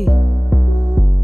Hey.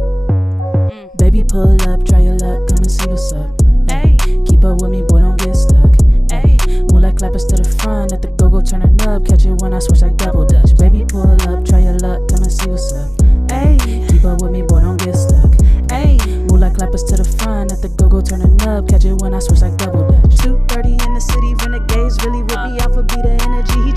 Mm. Baby, pull up, try your luck, come and see what's up. Hey. Keep up with me, boy, don't get stuck. Hey. Move like clappers to the front, let the go go turn turning up. Catch it when I switch like double dutch. Baby, pull up, try your luck, come and see what's up. Hey. Keep up with me, boy, don't get stuck. Hey. Move like clappers to the front, let the go go turn turning up. Catch it when I switch like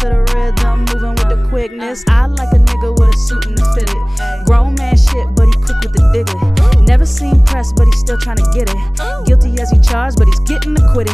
to the rhythm, moving with the quickness. I like a nigga with a suit and a fitted. Grown man shit, but he quick with the digger. Never seen press, but he's still tryna get it. Guilty as he charged, but he's getting acquitted.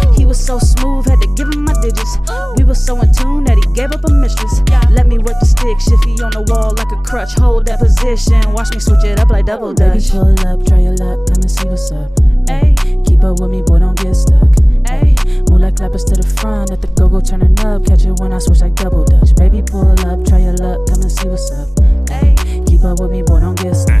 He was so smooth, had to give him my digits. We were so in tune that he gave up a mistress. Let me work the stick, shifty on the wall like a crutch. Hold that position, watch me switch it up like double dutch. Baby, pull up, try your luck, come and see what's up. Ayy, keep up with me, boy, don't get stuck. Ayy, move like clappers to the front, at the go go turning up. Catch it when I switch like double dutch. Baby, pull up, try your luck, come and see what's up. Ayy, keep up with me, boy, don't get stuck.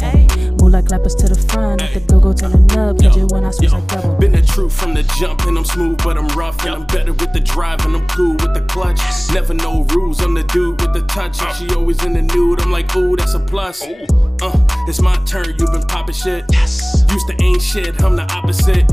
Ayy, move like clappers to the front, at the go go turning up. Catch it when I switch Yo, like double. been the truth from the jump, and I'm smooth, but I'm rough, and I'm better with the drive, and I'm cool with the clutch. Never no rules, I'm the dude with the touch, and she always in the nude. I'm like, ooh, that's a plus. Uh, it's my turn, you been popping shit. Yes. Used to ain't shit, I'm the opposite.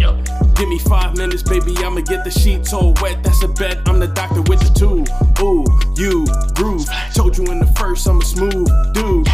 Give me five minutes, baby, I'ma get the sheets all wet. That's a bet, I'm the doctor with the tool. Ooh, you groove. Told you in the first, I'm a smooth dude.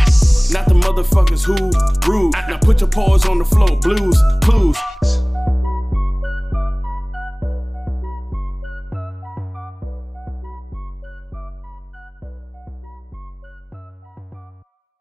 Not the motherfuckers who rude. Now put your paws on the floor, blues, clues.